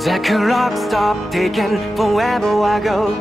The clock stopped ticking forever ago.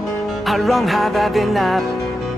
How long have I been up?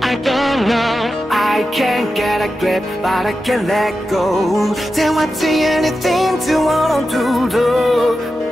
I don't know. I can't get a grip, but I can't let go. There wasn't anything to on to, though.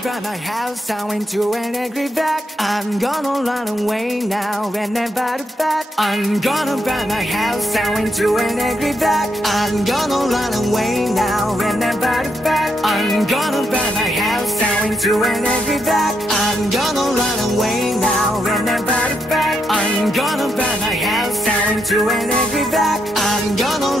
Drive my house down into an angry back. I'm gonna run away now and never back. I'm gonna drive my house down into an angry back. I'm gonna run away now and never back. I'm gonna drive my house down into an angry back. I'm gonna run away now and never back. I'm gonna drive my house down into an angry back. I'm gonna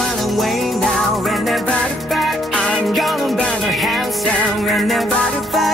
run away now and never back. I'm gonna burn my house down and never back,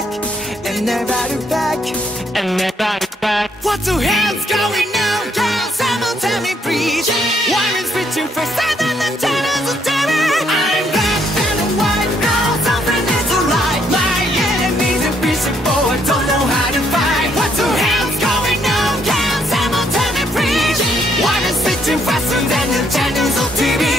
and never look back, and never look back. What the hell's going on?